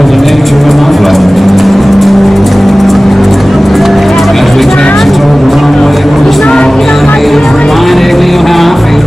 forgetting the nature of my flight. As we taxi toward the runway with a small haze reminding me of how I feel.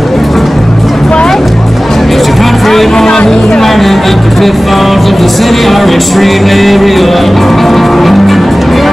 It's a country boy who's learning that the pitfalls of the city are extremely real.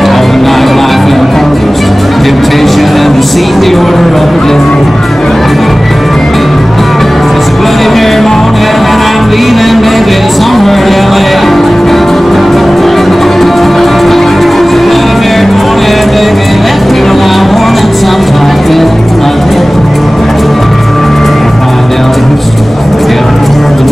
All the nightlife and harvest, temptation and deceit, the order of the devil. It's a bloody Mary morning and I'm leaving, baby, somewhere to LA.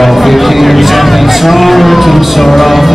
Call 15 or something stronger to sort off.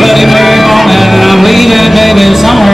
Morning and I'm leaving, baby, somewhere